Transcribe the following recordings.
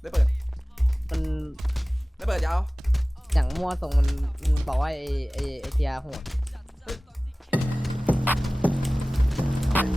ได้เปิด มันได้เปิดยาวอย่างมั่วทรงมันมันบอกว่าไอไอไอเทียโหด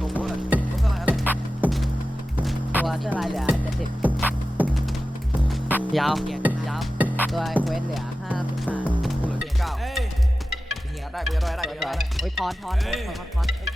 ลงรถเลยรถเท่าไหร่อะไรตัวเสื้อลายเหลือเจ็ดสิบยาวยาวตัวเควสเหลือห้าสิบห้ากูเหลือเพียงเก้ากูยัดได้กูยัดได้ได้กูยัดได้ โอ้ยทอนทอนทอนทอนทอนเอ้ย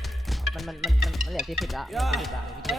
มันมันมัน มันมันเหลือสี่สิบแล้วเหลือสี่สิบแล้วเมื่อกี้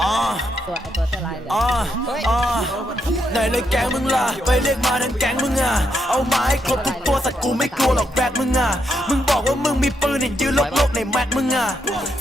อ่าตัวไอตัวเสื้อลายเหลืออ่าเฮ้ยอ่าไหนเลยแก๊งมึงล่ะ ไปเรียกมาทั้งแก๊งมึงอะ เอาไม้ครบทุกตัวสัตว์กูไม่กลัวหรอกแบกมึงอะ มึงบอกว่ามึงมีปืนเนี่ยยืนโลกๆในแม็กมึงอะ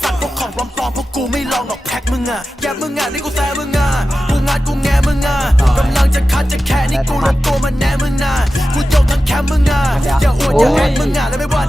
สัตว์พวกของปลอมๆพวกกูไม่ลองหรอกแพ็กมึงอะแกมึงอะนี่กูแซ่มึงอะ กูงัดกูแงมึงอะกำลังจะคัดจะแค่นี่กูรวมตัวมาแน่มึงอะ กูยกทั้งแคมป์มึงอะ อย่าอวดอย่าแอคมึงอะแล้วไม่ว่า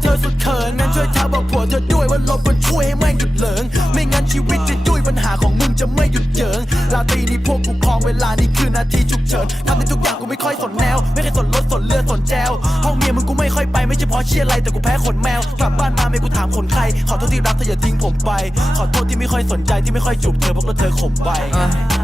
เธอบอกว่าเธอสุดเขินงั้นช่วยทักบอกผัวเธอด้วยว่าลบกันช่วยให้แม่งหยุดเหลิง ไม่งั้นชีวิตจะยุ่ยปัญหาของมึงจะไม่หยุดเยิงราตรีนี้พวกกูคลองเวลานี่คือนาทีฉุกเฉินทำในทุกอย่างกูไม่ค่อยสนแนว ไม่เคยสนรถสนเรือสนแจวห้องเมียมึงกูไม่ค่อยไปไม่ใช่เพราะเชียอะไรแต่กูแพ้ขนแมวกลับบ้านมาไม่กูถามคนใครขอโทษที่รักเธออย่าทิ้งผมไป ขอโทษที่ไม่ค่อยสนใจที่ไม่ค่อยจูบเธอเพราะเธอข่มไป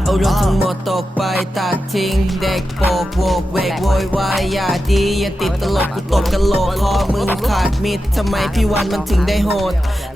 เอาเรื่องทั้งหมดตกไปตัดทิ้ง เด็กโปกโวกเวกโวยวายอย่าดีอย่าติดตลกกูตบกะโหลกคอมึงขาดมิดทำไมพี่วันมันถึงได้โหด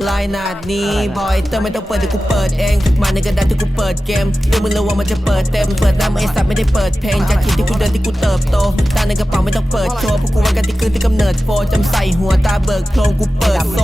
ลายนาดนี้บอยเตอร์ไม่ต้องเปิดแต่กูเปิดเองมาในกระดาษที่กูเปิดเกมเรื่องมึงระวังมันจะเปิดเต็มเปิดดำไอสัตว์ไม่ได้เปิดเพลงจากที่ที่กูเดินที่กูเติบโตตาในกระเป๋าไม่ต้องเปิดโชว์พวกกูวันกันที่คืนที่กำเนิดโฟจำใส่หัวตาเบิกโครงกูเปิดโซ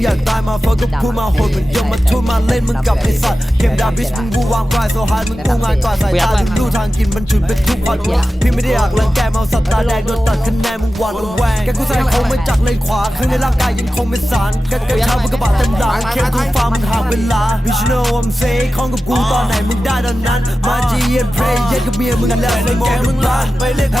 อยากตายมาฟังก็พูดมาโหดเหมือนยมมาทุ่มมาเล่นมึงกับไอสัตว์เกมดาบิสมึงบูวางกายโซฮาร์มึงกูงานกว่าสายตาถึงรู้ทางกินมันฉุนเป็นทุกวันพี่ไม่ได้อยากรังแกเมาสัตว์ตาแดงโดนตัดคะแนนมึงหวาดระแวงแกกูแซงโค้งมาจากเลนขวาข้างในร่างกายยังคงเป็นสารแกกระชากมึงกระบะเต็มหลังเข้มทุกฟ้ามันห่างเวลา Bitch you know I'm saying ของกับกูตอนไหนมึงได้ตอนนั้นมาจีเย็นเพลย์เย็นกับเมียมึงแล้วในแกงมึงละไปเรียกม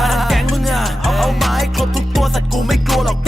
าทั้งแก๊งมึงอะเอาเอาไม้ครบทุกตัวสัตว์กูไม่กลัวหรอก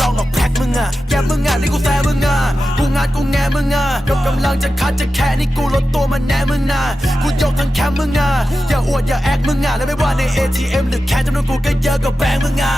ลองหรอกแพ็กมึงอะแกมึงอะนี่กูแซ่มึงอะกูงัดกูแงมึงอะยกกำลังจะคัดจะแค่นี่กูลดตัวมาแน่มึงอะกูยกทั้งแคมมึงอะอย่าอวดอย่าแอคมึงอะแล้วไม่ว่าใน ATM หรือแค่จำนวนกูก็เยอะกว่าแบงค์มึงอะ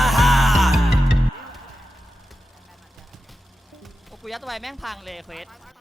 โอ้กูยัดตัวไปแม่งพังเลยเควส